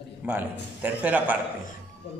voluntario. Vale, tercera parte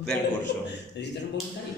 del curso. ¿Necesitas un voluntario?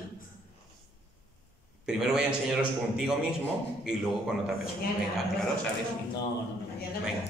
Primero voy a enseñaros contigo mismo y luego con otra persona. Venga, ¿no? claro, ¿sabes? No, no, no. Venga.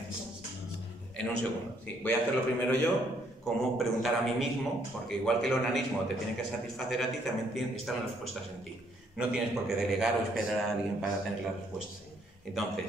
En un segundo. Sí, voy a hacerlo primero yo, como preguntar a mí mismo, porque igual que el onanismo te tiene que satisfacer a ti, también están las respuestas en ti. No tienes por qué delegar o esperar a alguien para tener la respuesta. Entonces,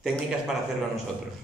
técnicas para hacerlo nosotros.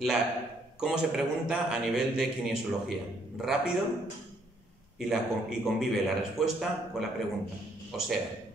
La, ¿Cómo se pregunta a nivel de kinesiología? Rápido y, la, con- y convive la respuesta con la pregunta. O sea,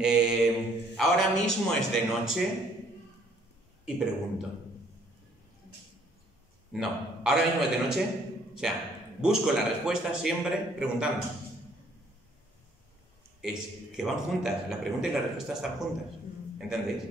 eh, ahora mismo es de noche y pregunto. No, ahora mismo es de noche. O sea, busco la respuesta siempre preguntando. Es que van juntas, la pregunta y la respuesta están juntas. ¿Entendéis?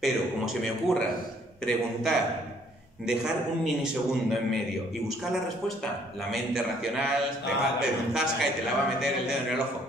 Pero como se me ocurra preguntar, dejar un minisegundo en medio y buscar la respuesta, la mente racional te va a hacer un zasca y te la va a meter el dedo en el ojo.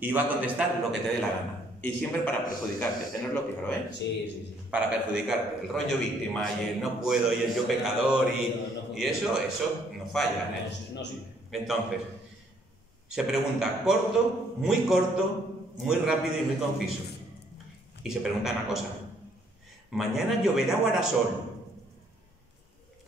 Y va a contestar lo que te dé la gana. Y siempre para perjudicarte, tenerlo claro, ¿eh? Sí, sí, sí. para perjudicarte. El rollo víctima y el no puedo y el yo pecador y, y eso, eso no falla. ¿eh? No, no sirve. Entonces, se pregunta corto, muy corto, muy rápido y muy conciso. Y se pregunta una cosa. ¿Mañana lloverá o hará sol?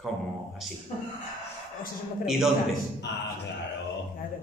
Como así. Eso ¿Y dónde? Ah, claro. Claro.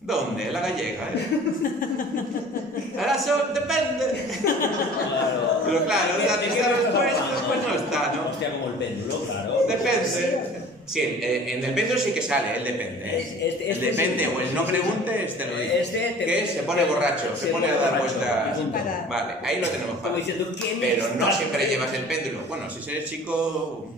¿Dónde? La gallega, ¿eh? ¿Hará sol? Depende. Claro. Pero claro, ¿Qué- la qué- respuesta pues no está, ¿no? Hostia, como el péndulo, claro. Depende. Sí, eh, en el péndulo sí que sale, el depende. ¿eh? Es- este- el este depende sí. o el no preguntes, te lo dice. Este te- que se pone borracho, se, se pone a dar vueltas. Para- Vale, ahí lo tenemos Como fácil. diciendo, ¿quién Pero no siempre llevas el péndulo. Bueno, si eres chico.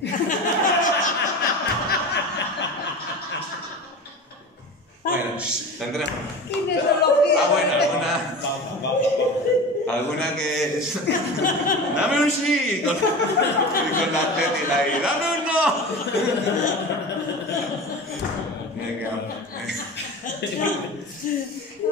bueno, tendremos. Ah, bueno, alguna. Alguna que. ¡Dame un sí! Con, con la tétila ahí. ¡Dame un no! Venga.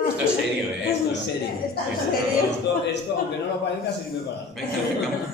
Esto es serio, ¿eh? Esto es serio. Esto, esto, aunque no lo parezca, sirve para. Venga.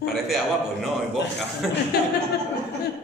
Parece agua, pues no, es vodka.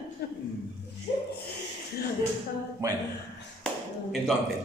Bueno, entonces,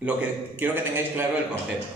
lo que quiero que tengáis claro el concepto,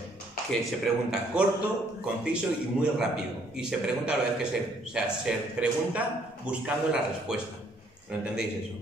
que se pregunta corto, conciso y muy rápido. Y se pregunta a la vez que se, o sea, se pregunta buscando la respuesta. ¿No entendéis eso?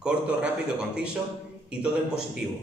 Corto, rápido, conciso y todo en positivo.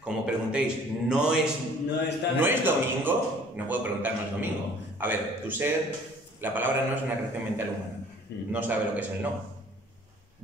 Como preguntéis, no es No no es domingo, no puedo preguntar, no es domingo. A ver, tu ser, la palabra no es una creación mental humana. No sabe lo que es el no.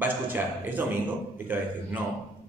Va a escuchar, ¿es domingo? Y te va a decir, no.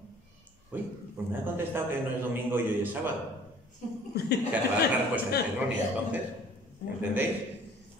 Uy, pues me ha contestado que no es domingo y hoy es sábado. O sea, te va a dar una respuesta errónea, entonces. ¿Entendéis?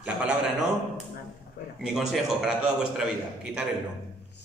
La palabra no, mi consejo para toda vuestra vida, quitar el no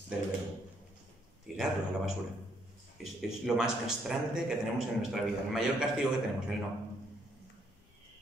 del verbo. Tirarlo a la basura. Es, es lo más castrante que tenemos en nuestra vida. El mayor castigo que tenemos, el no.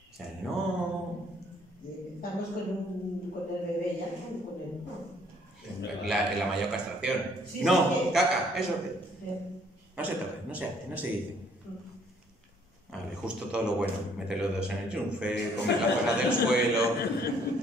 O sea, el no. Estamos con, un, con el bebé ya, con el no. La, la mayor castración. Sí, no, sí, sí. caca, eso. Eh, No se toca, no se hace, no se dice. Vale, justo todo lo bueno. Meter los dedos en el chunfe, comer las cosas del suelo.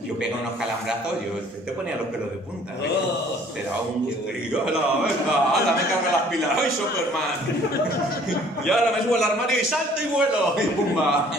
Yo pego unos calambrazos, yo te, ponía los pelos de punta. ¿no? Oh. te daba un gusto. Y digo, ¡Hala, venga! ¡Hala, me cargo las pilas! ¡Ay, Superman! Y ahora me subo al armario y salto y vuelo. Y ¡pumba!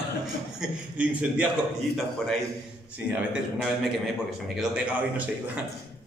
Y sentías cosquillitas por ahí. Sí, a veces, una vez me quemé porque se me quedó pegado y no se iba.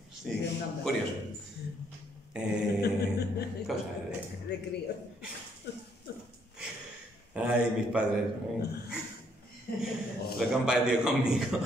Sí, curioso. Eh, cosas de... de crío. Ay, mis padres. Lo que han padecido conmigo.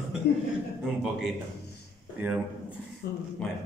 Un poquito. Bueno.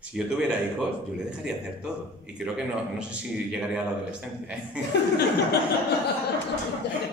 Si yo tuviera hijos, yo le dejaría hacer todo. Y creo que no, no sé si llegaría a la adolescencia. ¿eh?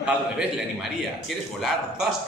Al revés, le animaría. ¿Quieres volar? ¡Zas!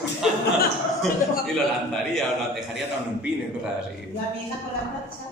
y lo lanzaría, o lo dejaría tan un pin y cosas así. Yo a mi hija con la plancha,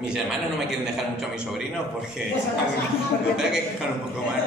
Mis hermanos no me quieren dejar mucho a mis sobrinos porque que un poco más.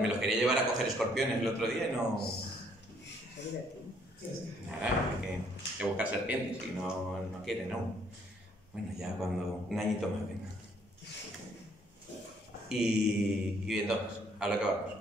Me los quería llevar a coger escorpiones el otro día y no. Nada, hay que, hay que buscar serpientes y no, no quieren aún. Bueno, ya cuando un añito más venga. Y, y entonces, a lo que vamos.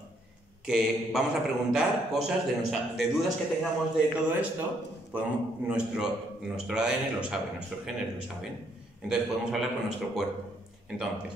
Que vamos a preguntar cosas de, nuestra- de dudas que tengamos de todo esto, podemos, nuestro, nuestro ADN lo sabe, nuestros genes lo saben. Entonces podemos hablar con nuestro cuerpo. Entonces,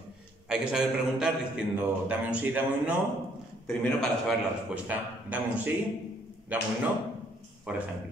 hay que saber preguntar diciendo, dame un sí, dame un no, primero para saber la respuesta. Dame un sí, dame un no, por ejemplo,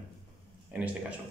en este caso.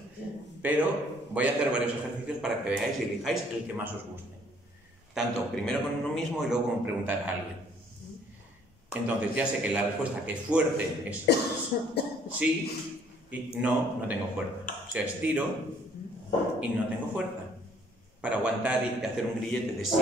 Pero voy a hacer varios ejercicios para que veáis y elijáis el que más os guste. Tanto primero con uno mismo y luego con preguntar a alguien. Entonces ya sé que la respuesta que es fuerte es sí y no, no tengo fuerza. O sea, estiro y no tengo fuerza para aguantar y hacer un grillete de sí.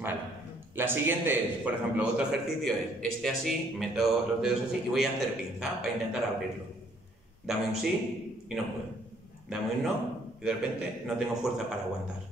Vale. La siguiente es, por ejemplo, otro ejercicio es este así, meto los dedos así y voy a hacer pinza para intentar abrirlo. Dame un sí y no puedo. Dame un no y de repente no tengo fuerza para aguantar.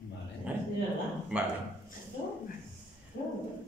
Vale. ¿Vale? ¿Es verdad? Vale.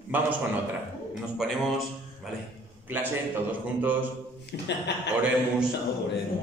Vamos con otra. Nos ponemos, vale, clase, todos juntos. Oremos.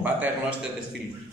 Pater noster testil.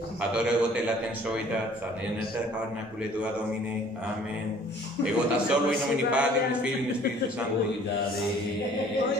Patore gote laten soita, zanen eter tabernacule tua domine, amen. Egota solo in nomini Patri, in Filii, in Spiritus Sancti. Hoy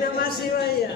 nada más iba ya.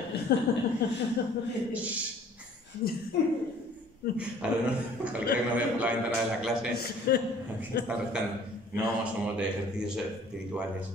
Ahora no, cualquiera que me vea por la ventana de la clase, aquí está restando. No, somos de ejercicios espirituales.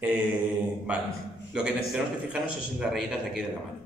Eh, vale, lo que tenemos que fijarnos es en las rayitas de aquí de la mano.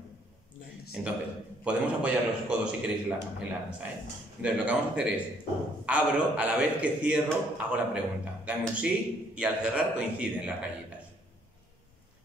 Entonces, podemos apoyar los codos si queréis en la, en la mesa. ¿eh? Entonces, lo que vamos a hacer es, abro, a la vez que cierro, hago la pregunta. Dame un sí y al cerrar coinciden las rayitas.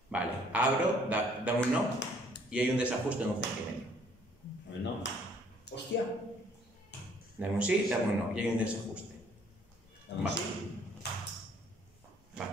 Vale, abro, da- dame un no y hay un desajuste de un centímetro. No. Hostia. Dame un sí, dame un no y hay un desajuste. Dame un Vale. sí. Vale.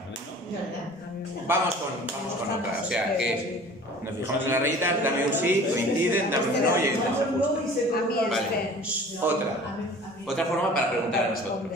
Vamos con, vamos con otra. O sea, que es, nos fijamos en las rayitas, dame un sí, coinciden, dame un no y hay un desajuste. A mí es Vale. Otra. Otra forma para preguntar a nosotros.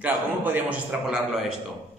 Claro, ¿cómo podríamos extrapolarlo a esto?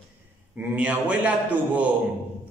Mi abuela tuvo.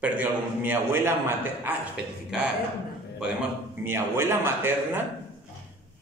Perdió algún. Mi abuela materna. Ah, especificar. Podemos. Mi abuela materna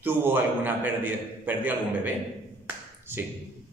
tuvo alguna pérdida. ¿Perdió algún bebé? Sí.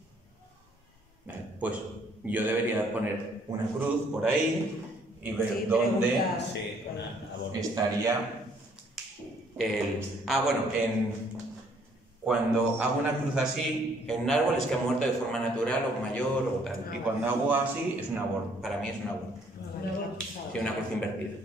Vale, pues yo debería poner una cruz por ahí y ver Sí, dónde. Sí, estaría el... Ah, bueno, en... cuando hago una cruz así, en un árbol es que ha muerto de forma natural o mayor o tal. Y cuando hago así es un aborto. Para mí es un aborto. Sí, una cruz invertida.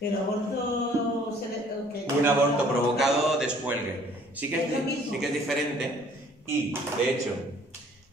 Pero aborto se le- que- Un aborto provocado descuelgue. Sí que es, sí que es diferente y, de hecho,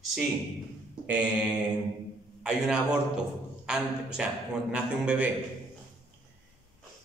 si eh, hay un aborto antes, o sea, nace un bebé,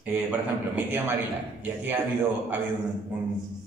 eh, por ejemplo, mi tía Marila, y aquí ha habido, ha habido un, un-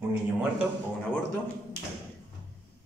un niño muerto o un aborto,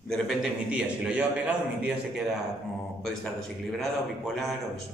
de repente mi tía, si lo lleva pegado, mi tía se queda como, puede estar desequilibrada o bipolar o eso.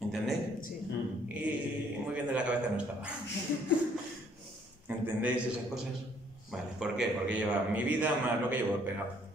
¿Entendéis? Sí. Mm. Y muy bien de la cabeza no estaba. ¿Entendéis esas cosas? Vale, ¿por qué? Porque lleva mi vida más lo que llevo pegado.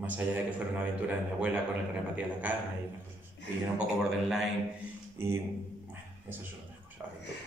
Más allá de que fuera una aventura de mi abuela con el que repartía la carne y las cosas. Y era un poco borderline y... Bueno, esas son otras cosas. aventuras.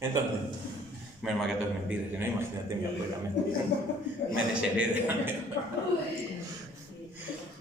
Entonces, menos mal que todo es mentira, si no, imagínate mi abuela. Me, me deshereda.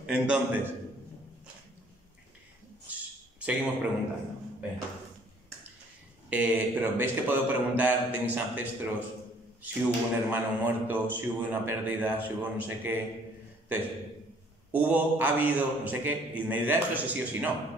Entonces, Seguimos preguntando. Eh, pero veis que puedo preguntar de mis ancestros si hubo un hermano muerto, si hubo una pérdida, si hubo no sé qué. Entonces, hubo, ha habido, no sé qué, dirá esto si sí o si no.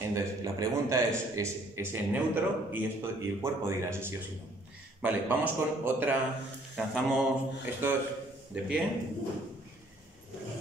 Entonces, la pregunta es, es, es en neutro y, esto, y el cuerpo dirá si sí o si no. Vale, vamos con otra. Lanzamos esto de pie.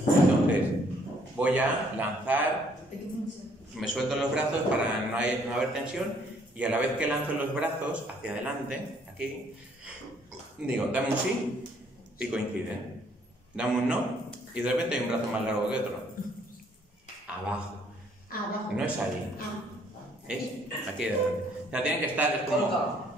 Entonces, voy a lanzar me suelto los brazos para no, no haber tensión y a la vez que lanzo los brazos hacia adelante, aquí, digo, dame un sí y coinciden. Dame un no y de repente hay un brazo más largo que otro. Abajo. Abajo. No es ahí. Ah, Es aquí delante. O sea, tienen que estar es como...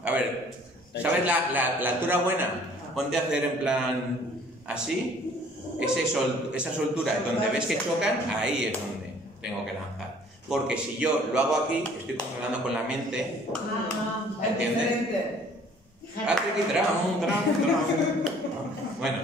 A ver, ¿sabes la, la- la altura buena? Ponte a hacer en plan así. Ese sol- esa soltura donde ves que chocan, ahí es donde tengo que lanzar. Porque si yo lo hago aquí, estoy controlando con la mente. ah, ¿Entiendes? Ah, triqui, tram, tram, tram. Bueno,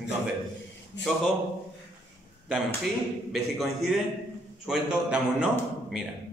entonces, ojo, dame un sí, ves si coincide, suelto, dame un no, mira.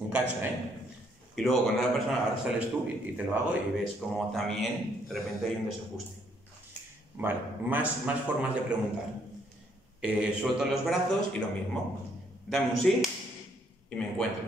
Un cacha, ¿eh? Y luego con la persona, ahora sales tú y, te lo hago y ves como también de repente hay un desajuste. Vale, más, más formas de preguntar. Eh, suelto los brazos y lo mismo. Dame un sí y me encuentro.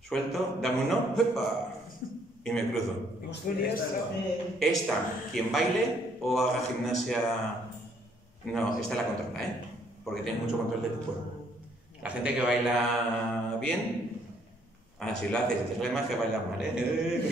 Suelto, dame un no ¡epa! Y me cruzo. Esta, quien baile o haga gimnasia. No, esta la controla, ¿eh? Porque tienes mucho control de tu cuerpo. La gente que baila bien, ah, si lo haces, te sale más que bailar mal, ¿eh?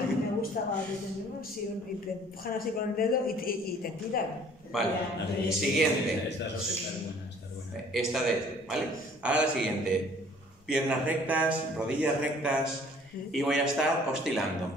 A mí me gusta cuando ¿no? Si te empujan así con el dedo y te, y te tiran. Vale, siguiente. Esta es esta es buena, esta es buena. Esta de, ¿vale? Ahora la siguiente. Piernas rectas, rodillas rectas y voy a estar oscilando.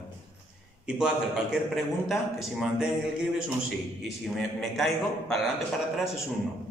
Y puedo hacer cualquier pregunta que si mantengo el equilibrio es un sí. Y si me, me caigo para adelante o para atrás es un no.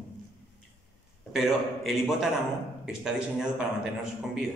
Pero el hipotálamo está diseñado para mantenernos con vida.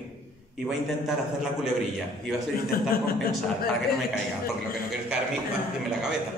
Y voy a intentar hacer la culebrilla. Y va a ser intentar compensar para que no me caiga. Porque lo que no quiero es caerme la cabeza.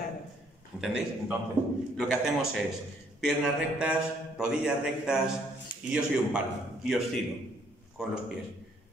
¿Entendéis? Entonces, lo que hacemos es piernas rectas, rodillas rectas y yo soy un palo y oscilo con los pies.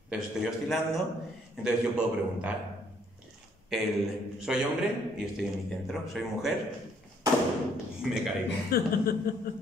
Entonces estoy oscilando, entonces yo puedo preguntar, ¿soy hombre? Y estoy en mi centro. ¿Soy mujer? Me caigo.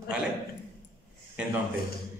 ¿Vale? Entonces,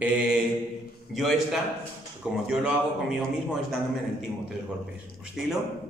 eh, yo esta, como yo lo hago conmigo mismo, es dándome en el timo tres golpes. Oscilo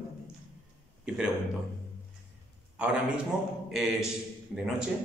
y pregunto. Ahora mismo es de noche,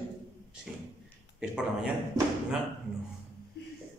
sí. ¿Es por la mañana? No, no.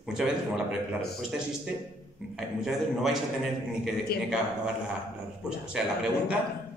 Muchas veces, como la, respuesta existe, muchas veces no vais a tener ni que, ni que acabar la, la respuesta. O sea, la pregunta,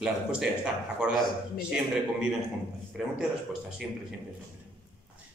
la respuesta ya está. Acordad, Me- siempre conviven juntas. Pregunta y respuesta, siempre, siempre, siempre.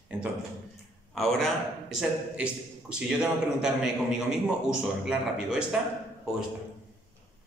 Entonces, ahora, esa, es- si yo tengo que preguntarme conmigo mismo, uso en plan rápido esta o esta.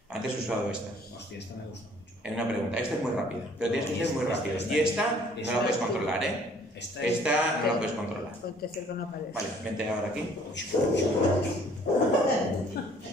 Antes he usado esta. Hostia, esta me gusta mucho. En una pregunta, esta es muy rápida, pero tienes que ser muy rápido. Y esta no la puedes controlar, ¿eh? Esta es- Esta no la puedes controlar. Ponte cerca una pared. Vale, vente ahora aquí. Qué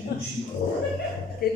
ilusión. Qué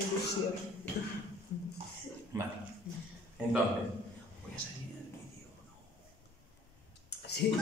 ilusión. Vale. Entonces, voy a salir en el vídeo. Sí.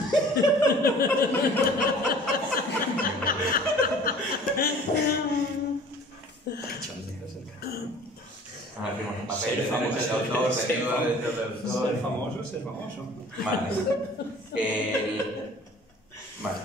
Ahora hacemos un papel, Ser famoso, autor, ser autor. Famoso, ser famoso. Vale. El- Vale.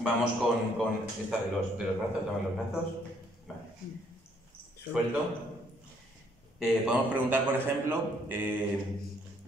Vamos con, con esta de los, de los brazos, dame los brazos. Vale. Suelto. Eh, podemos preguntar, por ejemplo, eh,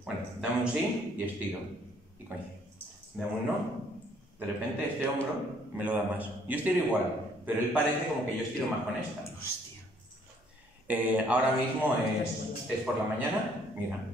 bueno, dame un sí y estiro. Y coño, dame un no. De repente este hombro me lo da más. Yo estiro igual, pero él parece como que yo estiro más con esta. Hostia. Eh, ahora mismo es, es por la mañana, mira.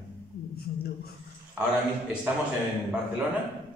Ahora mismo estamos en Barcelona.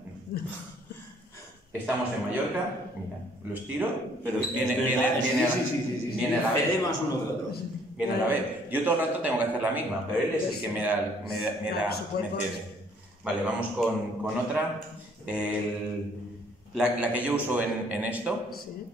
Estamos en Mallorca, mira, lo estiro, pero viene, viene, viene, a- sí, sí, sí, sí, sí. viene a la vez. más uno que otro. Viene a la vez. Yo todo el rato tengo que hacer la misma, pero él es el que me da, me da, me da- cede. Vale, vamos con, con otra. El- la, la que yo uso en, en esto, Sí.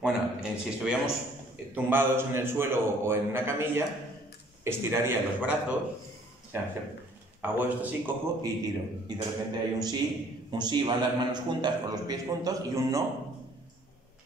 bueno, eh, si estuviéramos tumbados en el suelo o en una camilla, estiraría los brazos, o sea, hago esto así, cojo y tiro. Y de repente hay un sí, un sí, van las manos juntas con los pies juntos y un no,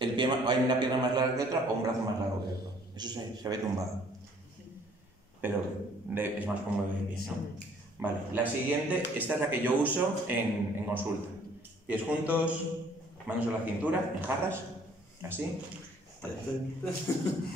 el pie, hay una pierna más larga que otra o un brazo más largo que otro. Eso se, se ve tumbado. Pero de- es más cómodo de pie, ¿no? Vale, la siguiente, esta es la que yo uso en, en consulta. Pies juntos, manos a la cintura, en jarras, así.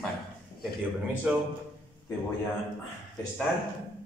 Vale, te pido permiso, te voy a testar.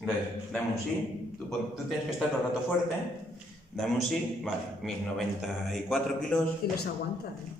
Entonces, dame un sí. Tú, tienes que estar todo el rato fuerte. Dame un sí. Vale, mis 94 kilos Y los aguantan. ¿eh?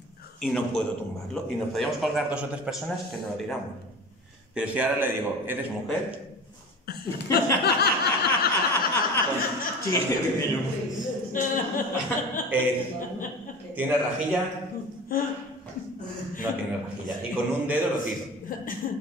y no puedo tumbarlo. Y nos podríamos colgar dos o tres personas que no lo tiramos. Pero si ahora le digo, ¿eres mujer? Eh, ¿Tiene rajilla? No. Y con un dedo lo tiro.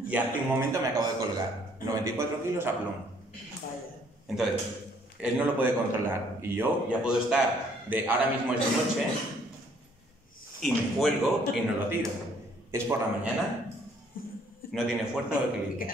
Y hace un momento me acabo de colgar. 94 kilos a plomo. Vaya. Entonces, él no lo puede controlar. Y yo ya puedo estar de ahora mismo es de noche y me cuelgo y no lo tiro. Es por la mañana, no tiene fuerza o equilibrio.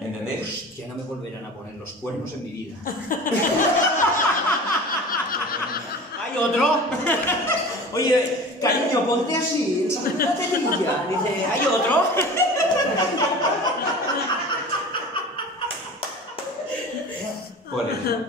¿Entendéis? Ya no me volverán a poner los cuernos en mi vida. ¿Hay otro? Oye, cariño, ponte así, esa cerilla. Dice, ¿hay otro? Por eso.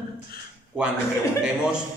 Cuando preguntemos,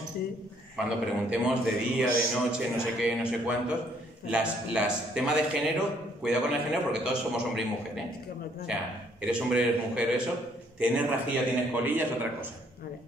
cuando preguntemos de día, de noche, no sé qué, no sé cuántos, las, las temas de género, cuidado con el género porque todos somos hombre y mujer, ¿eh? O sea, eres hombre, eres mujer, eso, tienes rajilla, tienes colilla, es otra cosa. Vale,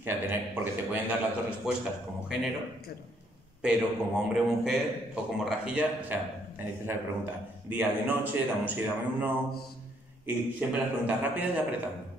O sea, tener, porque te pueden dar las dos respuestas como género, claro. Pero como hombre o mujer, o como rajilla, o sea, que saber preguntar día de noche, dame un sí, dame un no, y siempre las preguntas rápidas y apretando.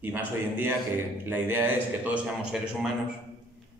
Y más hoy en día que la idea es que todos seamos seres humanos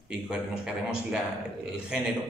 y nos carguemos la- el género,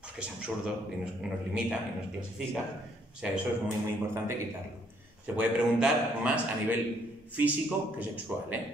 porque es absurdo y nos, nos limita y nos clasifica. O sea, eso es muy, muy importante quitarlo. Se puede preguntar más a nivel físico que sexual, ¿eh?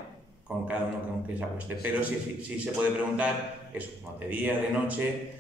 Con cada uno con que se acueste. Pero sí, sí, sí se puede preguntar eso, de día, de noche,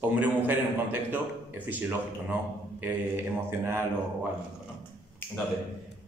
hombre o mujer en un contexto eh, fisiológico, no eh, emocional o, o álmico. ¿no? Entonces,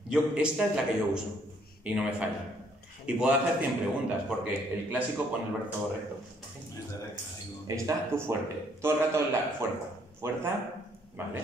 yo, esta es la que yo uso y no me falla. Y puedo hacer 100 preguntas porque el clásico pone el brazo recto. Está tú fuerte. Todo el rato la fuerza. Fuerza, vale.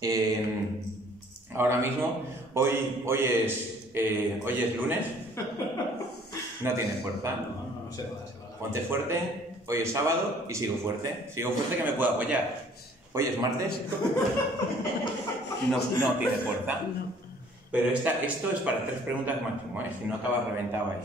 Eh, ahora mismo, hoy, hoy, es, hoy es lunes. No tienes fuerza. No, no, no se va, se va. Ponte fuerte, hoy es sábado y sigo fuerte. Sigo fuerte que me puedo apoyar. Hoy es martes. No, no tiene fuerza. Pero esta, esto es para tres preguntas máximo, ¿eh? si no acaba reventado ahí.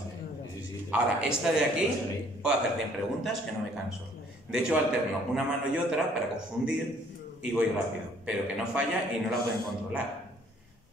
Ahora, esta de aquí, puedo hacer 100 preguntas que no me canso. De hecho, alterno una mano y otra para confundir y voy rápido. Pero que no falla y no la pueden controlar.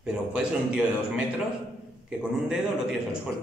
Pero puede ser un tío de dos metros que con un dedo lo tienes al suelo.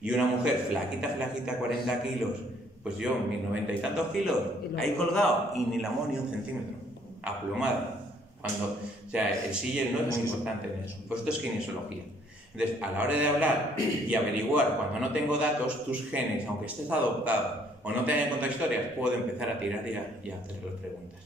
Y una mujer flaquita, flaquita, 40 kilos, pues yo, mis 90 y tantos kilos, ahí colgado y ni la muevo ni un centímetro, aplomada. Cuando, o sea, el sille no es muy importante en eso. Pues esto es kinesiología. Entonces, a la hora de hablar y averiguar, cuando no tengo datos, tus genes, aunque estés adoptado o no te hayan contado historias, puedo empezar a tirar y a, y a hacer las preguntas.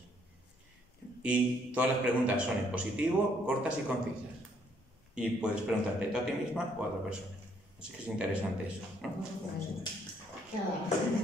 Y todas las preguntas son en positivo, cortas y concisas. Y puedes preguntarte tú a ti misma o a otra persona. Así que es interesante eso, ¿no?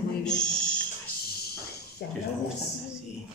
Muy bien. Si os gusta, así.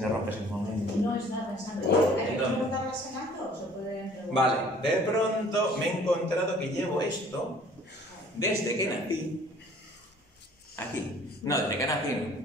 No rompes el momento. No está pensando. ¿Hay que preguntar más en alto o se puede preguntar? Vale, de pronto me he encontrado que llevo esto desde que nací. Aquí. No, desde que nací. no.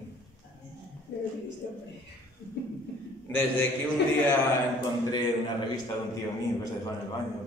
Desde que un día encontré una revista de un tío mío que se dejó en el baño,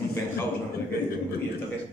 un penthouse, no sé qué, y digo, ¿y esto qué es?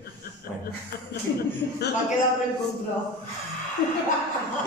Bueno. Ha quedado reencontrado.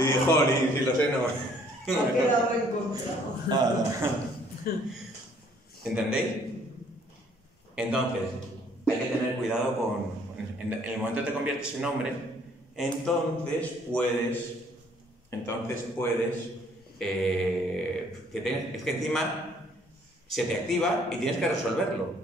Y dije, joder, si lo sé, no. Ha quedado reencontrado. Nada. ¿Entendéis? Entonces, hay que tener cuidado con... En en el momento que te conviertes en hombre, entonces puedes... Entonces puedes... eh, que es que encima se te activa y tienes que resolverlo.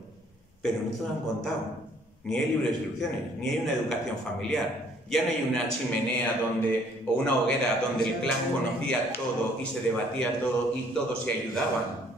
Pero no te lo han contado. Ni hay libro de instrucciones, ni hay una educación familiar. Ya no hay una chimenea donde, o una hoguera donde el clan conocía todo y se debatía todo y todos se ayudaban.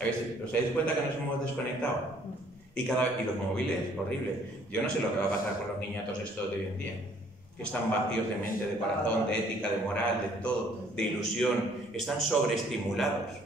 A ver, ¿os dais cuenta que nos hemos desconectado? Y, cada, y los móviles, horrible. Yo no sé lo que va a pasar con los niñatos estos de hoy en día. Que están vacíos de mente, de corazón, de ética, de moral, de todo, de ilusión. Están sobreestimulados.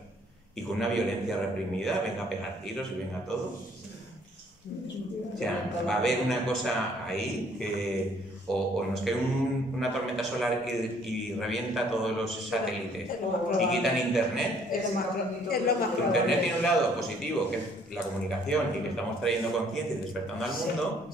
Y con una violencia reprimida, venga a pegar tiros y venga todo. O sea, va a haber una cosa ahí que o, o nos cae un- una tormenta solar y, y revienta todos los satélites Es lo y quitan internet. Es lo más, pro- es lo más Internet tiene un lado positivo, que es la comunicación y que estamos trayendo conciencia y despertando al mundo,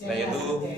la YouTube,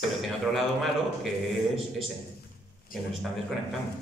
pero tiene otro lado malo que es ese, que nos están desconectando.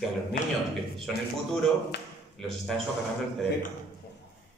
Que a los niños, que son el futuro, los están socarrando el cerebro.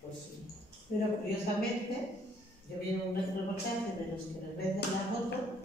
Pues sí. Pero curiosamente, yo vi un reportaje de los que les venden la moto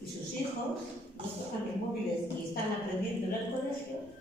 y sus hijos no tocan los móviles y están aprendiendo en el colegio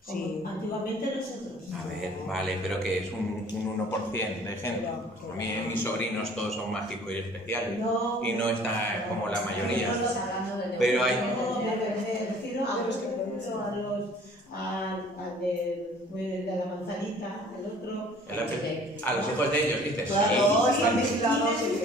Sí. antiguamente nosotros. A ver, vale, pero que es un, un 1% de gente. A mí mis sobrinos todos son mágicos y especiales No. y no está como la mayoría. No, Pero hay... No, me me refiero a los a los al, al de, de la manzanita, el otro, El. A los hijos de ellos, dices. Claro, sí. de sus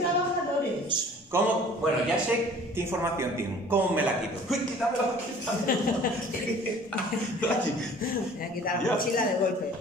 trabajadores. ¿Cómo? Bueno, ya sé qué información tengo. ¿Cómo me la quito? ¡Uy, quítamela, quítamela! Me ha quitado la mochila de golpe.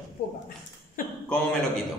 ¿Cómo me lo quito?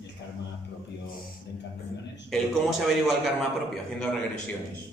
Y el karma propio de encarnaciones. El cómo se averigua el karma propio, haciendo regresiones.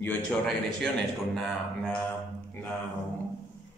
Yo he hecho regresiones con una, una- una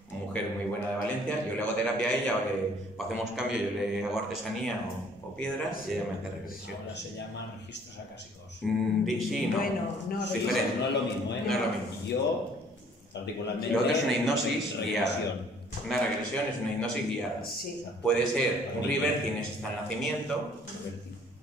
mujer muy buena de Valencia, yo le hago terapia a ella, o, le- o hacemos cambio, yo le hago artesanía o, o piedras y ella me hace regresión. Ahora se llaman registros acásicos. Mm, sí, no. Bueno, no, Diferente. No es lo mismo, ¿eh? No es lo mismo. Yo, particularmente. Lo otro es una hipnosis guiada. Una regresión es una hipnosis guiada. Sí. Puede ser un river, tienes hasta el nacimiento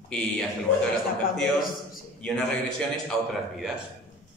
y hasta el momento de la concepción, es, sí. y unas regresiones a otras vidas.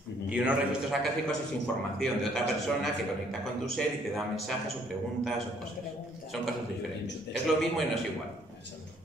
Y unos registros acásicos es información de otra persona que conecta con tu ser y te da mensajes o preguntas o cosas. Son cosas diferentes. Es lo mismo y no es igual.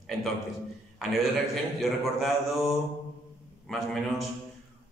Entonces, a nivel de regresiones, yo he recordado más o menos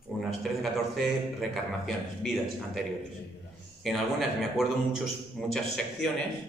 unas 13, 14 recarnaciones, vidas anteriores. En algunas me acuerdo muchos, muchas secciones,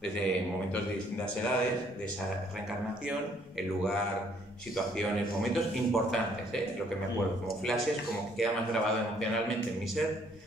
desde momentos de distintas edades, de esa reencarnación, el lugar, situaciones, momentos importantes, ¿eh? lo que me acuerdo, como flashes, como que queda más grabado emocionalmente en mi ser.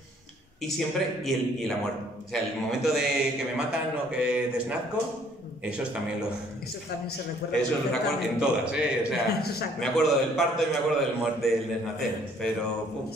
Y siempre, y el, y el amor. O sea, el momento de que me matan o que desnazco, esos también lo, Eso también se recuerda. eso lo recuerdo en todas, ¿eh? O sea, me acuerdo del parto y me acuerdo del, del desnacer, pero... pum.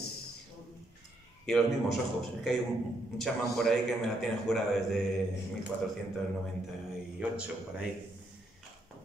Y los mismos ojos. Es que hay un, un chamán por ahí que me la tiene jurada desde 1498, por ahí.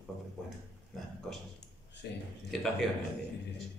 Bueno, nada, cosas. Sí. sí. Situaciones. Sí, sí, sí.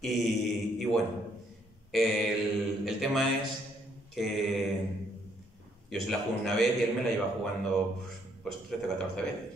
Y, y bueno, el, el tema es que yo se la jugué una vez y él me la iba jugando pues, pues 13 o 14 veces.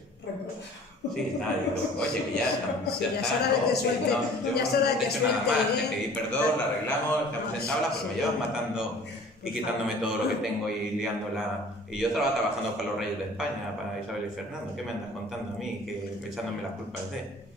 Sí, nada, digo, oye, que ya, está, Sí, ya es está, hora de que ¿no? suelte, yo ya es hora de no que hecho nada suelte, más, ¿eh? te pedí perdón, la arreglamos, estamos en tabla, pero me llevas matando y quitándome todo lo que tengo y liándola. Y yo estaba trabajando para los Reyes de España, para Isabel y Fernando, ¿qué me andas contando a mí? Que echándome las culpas de...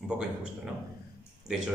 Un poco injusto, ¿no? De hecho,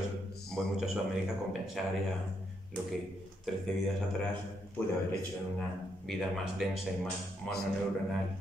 voy mucho a Sudamérica a compensar ya lo que 13 vidas atrás pude haber hecho en una vida más densa y más mononeuronal,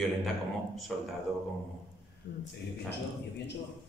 violenta como soldado, como... Yo pienso, yo, pienso,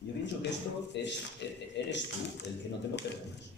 yo pienso que esto es, e- eres tú el que no te lo perdonas.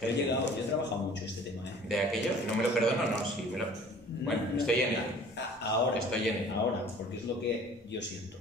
He llegado, yo he trabajado mucho este tema, ¿eh? De aquello, no me lo perdono, no, sí, me lo... Bueno, No, estoy en ello. a- Ahora. Estoy en ello. Ahora, porque es lo que yo siento.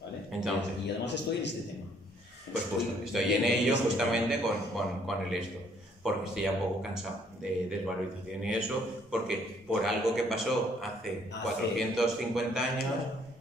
¿Vale? Entonces. Y además estoy en este tema. Pues justo, estoy en ello justamente con, con, con el esto, porque estoy ya un poco cansado de desvalorización y eso, porque por algo que pasó hace Hace- 450 años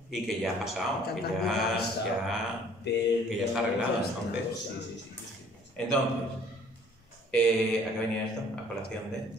y que ya ha pasado, que ya, ya, que ya está arreglado, entonces. Sí, sí, sí. Entonces, eh, ¿a qué venía esto? A colación de...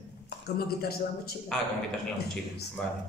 ¿Cómo quitarse la mochila? Ah, cómo quitarse la mochila, vale.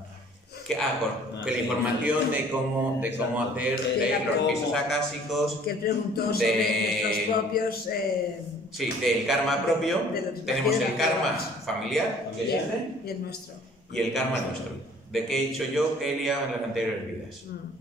Que, ah, con, Ah, que la información de cómo, de cómo hacer De los pisos acásicos, Que preguntó sobre De- nuestros propios. Eh, Sí, del karma propio. Tenemos el karma familiar y, el, y el nuestro. y el karma nuestro. De qué he hecho yo, qué he liado en las anteriores vidas. Mm.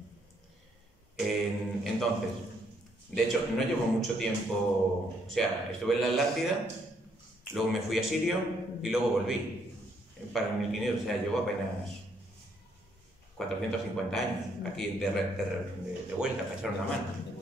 En- entonces, de hecho, no llevo mucho tiempo. O sea, estuve en la Atlántida, luego me fui a Sirio y luego volví. Para el 1500, o sea, llevo apenas 450 años aquí de, de de- de vuelta para echar una mano.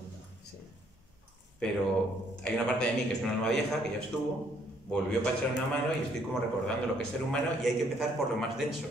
Pero hay una parte de mí que es una alma vieja que ya estuvo, volvió para echar una mano y estoy como recordando lo que es ser humano y hay que empezar por lo más denso,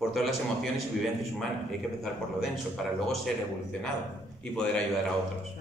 por todas las emociones y vivencias humanas, y hay que empezar por lo denso para luego ser evolucionado y poder ayudar a otros.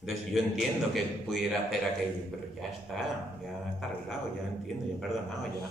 Entonces yo entiendo que pudiera hacer aquello, pero ya está, ya está arreglado, ya entiendo, ya he perdonado, ya...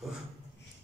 Uf,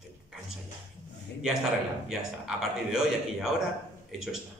te cansa ya. Ya está arreglado, ya está. A partir de hoy, aquí y ahora, hecho está.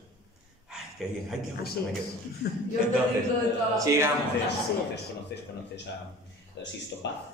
Ay, qué bien, ay, qué gusto me quedo. Yo de trabajo. sigamos. ¿Conoces, conoces, conoces, conoces a, a Sisto Paz?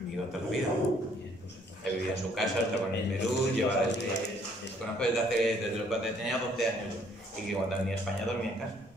Amigo toda la vida. Entonces- He vivido en su casa, estaba en el Perú, lleva desde... Conozco desde, hace, desde los cuando tenía 12 años y que cuando venía a España dormía en casa.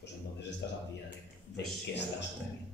Pues entonces estás al día de, de Pues qué sí. estás sucediendo.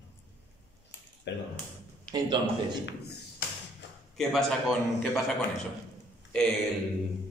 Perdón. Entonces, ¿qué pasa con, qué pasa con eso? El...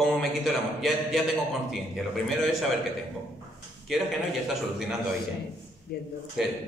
¿Cómo me quito el amor? Ya, ya tengo conciencia. Lo primero es saber qué tengo. Quieras que no, ya está solucionando ahí. ¿eh?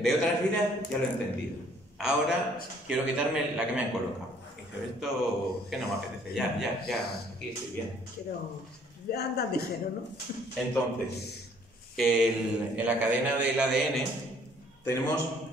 De otras vidas ya lo he entendido. Ahora quiero quitarme la que me han colocado. Pero esto es que no me apetece, ya, ya, ya, aquí estoy bien. Pero anda ligero, ¿no? Entonces, el- en la cadena del ADN tenemos,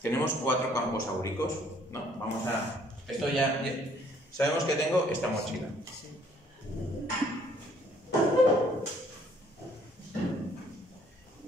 tenemos cuatro campos áuricos, ¿no? Vamos a... Esto ya, ya- sabemos que tengo esta mochila.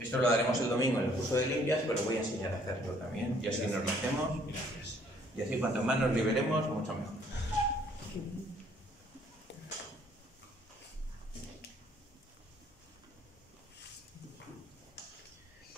Esto lo daremos el domingo en el curso de limpias, pero voy a enseñar a hacerlo también. Y así nos lo hacemos. Gracias. Y así cuanto más nos liberemos, mucho mejor.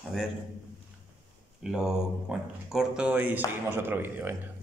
A ver, lo bueno, corto y seguimos otro vídeo. Venga.